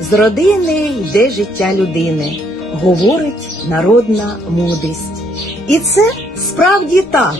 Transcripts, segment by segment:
З родини йде життя людини, говорить народна мудрість. І це справді так.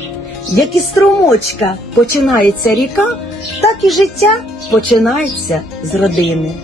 Як і струмочка починається ріка, так і життя починається з родини.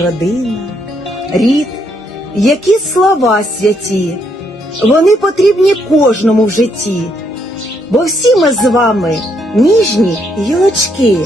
Родина, рід, які слова святі, вони потрібні кожному в житті. Бо всі ми з вами ніжні гілочки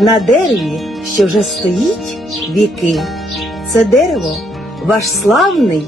на дереві, що вже стоїть віки. Це дерево ваш славний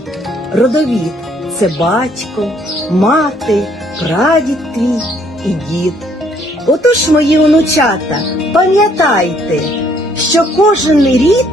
родовід. Це батько, мати, прадід твій і дід. Отож, мої онучата, пам'ятайте, що кожен рід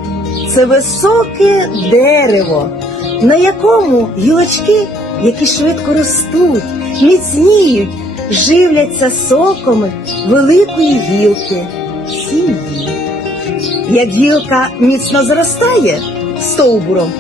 це високе дерево, на якому гілочки, які швидко ростуть, міцніють, живляться соками великої гілки сім'ї. Як гілка міцно зростає стовбуром,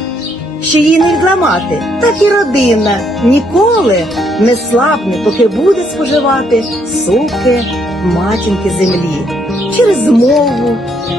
що її не відламати, так і родина ніколи не слабне, поки буде споживати соки матінки землі через мову,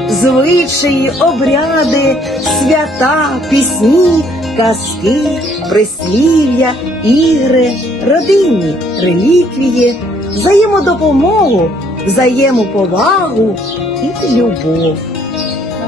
звичаї, обряди, свята, пісні, казки, прислів'я, ігри, родинні реліквії, взаємодопомогу, взаємоповагу і любов.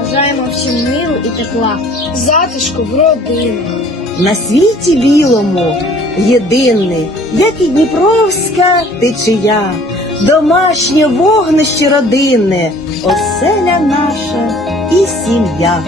Бажаємо всім миру і тепла, затишку в родину. На світі білому єдиний, як і Дніпровська течія, домашнє вогнище родинне, оселя наша і сім'я.